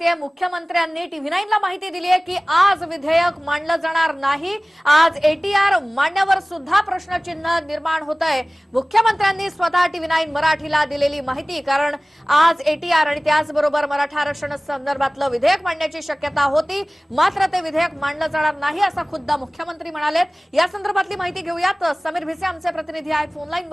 ते मुख्यमंत्र्यांनी टीव्ही नाईनला माहिती दिली आहे की आज विधेयक मांडलं जाणार नाही. आज एटीआर मांडण्यावर सुद्धा प्रश्नचिन्ह निर्माण होत आहे. मुख्यमंत्र्यांनी स्वतः टीव्ही नाईन मराठीला दिलेली माहिती कारण आज एटीआर आणि त्याचबरोबर मराठा आरक्षण संदर्भातलं विधेयक मांडण्याची शक्यता होती. मात्र ते विधेयक मांडलं जाणार नाही असं खुद्द मुख्यमंत्री म्हणालेत. या संदर्भातली माहिती घेऊयात. समीर भिसे आमचे प्रतिनिधी आहेत फोनलाईन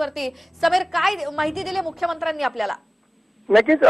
वरती समीर काय माहिती दिली मुख्यमंत्र्यांनी आपल्याला? नक्कीच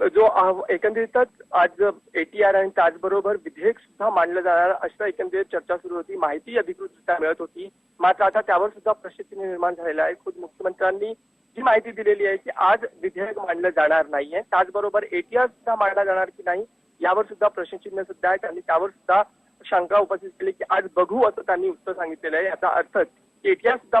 जो एकंदरीतच आज एटीआर आणि त्याचबरोबर विधेयक सुद्धा मांडलं जाणार अशा एकंदरीत चर्चा सुरू होती माहिती अधिकृतरित्या मिळत होती. मात्र आता त्यावर सुद्धा प्रश्नचिन्ह निर्माण झालेला आहे. खुद मुख्यमंत्र्यांनी जी माहिती दिलेली आहे की आज विधेयक मांडलं जाणार नाहीये. त्याचबरोबर एटीआर सुद्धा मांडला जाणार की नाही यावर सुद्धा प्रश्नचिन्ह सुद्धा आहेत. आणि त्यावर सुद्धा शंका उपस्थित केली की आज बघू असं त्यांनी उत्तर सांगितलेलं आहे. याचा अर्थ एटीआर सुद्धा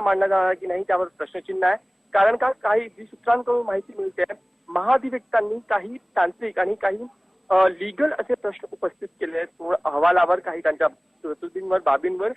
मांडला जाणार की नाही त्यावर प्रश्नचिन्ह आहे. कारण का काही जी सूत्रांकडून माहिती मिळते. महाधिवक्तांनी काही तांत्रिक आणि काही लिगल असे प्रश्न उपस्थित केले आहेत. पूर्ण अहवालावर काही त्यांच्या तरतुदींवर बाबींवर.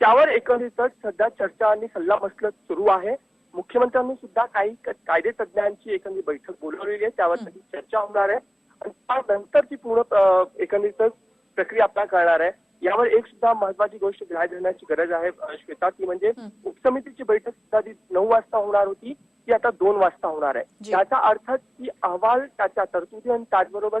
त्यावर एकंदरीतच सध्या चर्चा आणि सल्लामसलत सुरू आहे. मुख्यमंत्र्यांनी सुद्धा काही कायदे तज्ज्ञांची एकंदरीत बैठक बोलवलेली आहे. त्यावर त्याची चर्चा होणार आहे. आणि त्यानंतरची पूर्ण अ, एकंदरीतच प्रक्रिया आपल्याला कळणार आहे. यावर एक सुद्धा महत्वाची गोष्ट ध्यान देण्याची गरज आहे श्वेता ती म्हणजे. उपसमितीची बैठक सुद्धा जी नऊ वाजता होणार होती. ती आता दोन वाजता होणार आहे जी. त्याचा अर्थ की अहवाल त्याच्या तरतुदी आणि त्याचबरोबर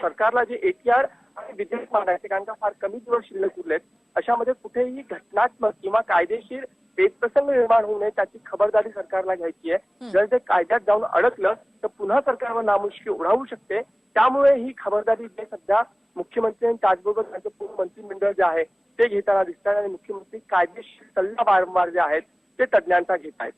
सरकारला जे एटीआर आणि विधेयक मांडायचे कारण का फार कमी दिवस शिल्लक उरलेत अशामध्ये कुठेही घटनात्मक किंवा कायदेशीर बेप्रसंग निर्माण होऊ नये त्याची खबरदारी सरकारला घ्यायची आहे. जर ते कायद्यात जाऊन अडकलं तर पुन्हा सरकारवर नामुष्की ओढावू शकते त्यामुळे ही खबरदारी जे सध्या मुख्यमंत्री आणि त्याचबरोबर त्यांचं पूर्ण मंत्रिमंडळ जे आहे ते घेताना दिसतात आणि मुख्यमंत्री कायदेशीर सल्ला वारंवार जे आहेत ते तज्ज्ञांचा घेत आहेत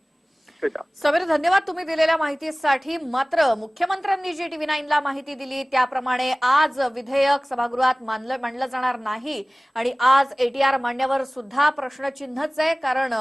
समीर धन्यवाद तुम्ही दिलेल्या माहितीसाठी. मात्र मुख्यमंत्र्यांनी जी टीव्ही नाईनला माहिती दिली त्याप्रमाणे आज विधेयक सभागृहात मानलं मांडलं जाणार नाही. आणि आज एटीआर मांडण्यावर सुद्धा प्रश्नचिन्हच आहे कारण